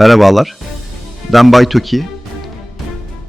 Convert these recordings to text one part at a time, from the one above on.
Merhabalar. Ben Bay Toki.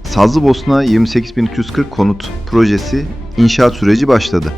Sazlıbosna 28340 konut projesi inşaat süreci başladı.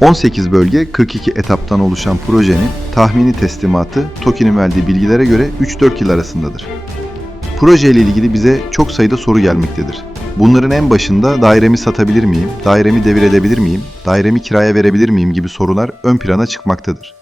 18 bölge 42 etaptan oluşan projenin tahmini teslimatı TOKİ'nin verdiği bilgilere göre 3-4 yıl arasındadır. Proje ile ilgili bize çok sayıda soru gelmektedir. Bunların en başında dairemi satabilir miyim, dairemi devir edebilir miyim, dairemi kiraya verebilir miyim gibi sorular ön plana çıkmaktadır.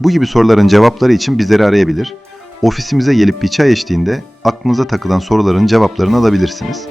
Bu gibi soruların cevapları için bizleri arayabilir, ofisimize gelip bir çay eşliğinde aklınıza takılan soruların cevaplarını alabilirsiniz.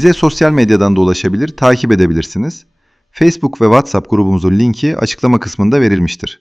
Bize sosyal medyadan da ulaşabilir, takip edebilirsiniz. Facebook ve WhatsApp grubumuzun linki açıklama kısmında verilmiştir.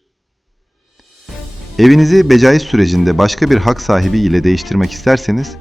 Evinizi becaiş sürecinde başka bir hak sahibi ile değiştirmek isterseniz,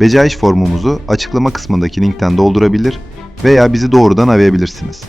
becaiş formumuzu açıklama kısmındaki linkten doldurabilir veya bizi doğrudan arayabilirsiniz.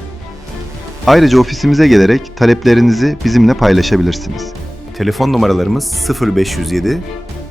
Ayrıca ofisimize gelerek taleplerinizi bizimle paylaşabilirsiniz. Telefon numaralarımız 0507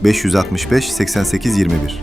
565 88 21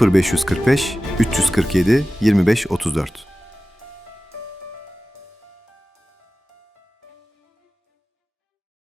0545 347 25 34